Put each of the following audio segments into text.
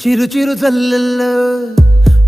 చిరు చిరు జల్లెల్లో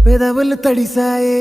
పెదవులు తడిసాయే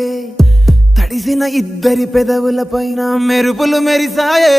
తడిసిన ఇద్దరి పెదవుల పైన మెరుపులు మెరిసాయే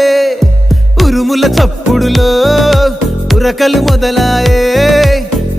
ఉరుముల చప్పుడులో ఉరకలు మొదలాయే.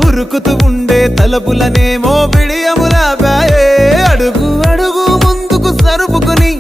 ఉరుకుతూ ఉండే తలపులనేమో బిడియములాపాయే అడుగు అడుగు ముందుకు సరుపుకుని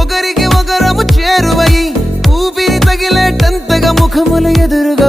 ఒకరికి ఒకరము చేరువై ఊపిరి తగిలేటంతగా ముఖములు ఎదురుగా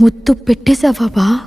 ముద్దు పెట్టేశావా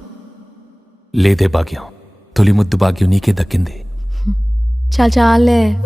లేదే భాగ్యం. తొలి ముద్దు భాగ్యం నీకే దక్కింది. చాలు చాలే.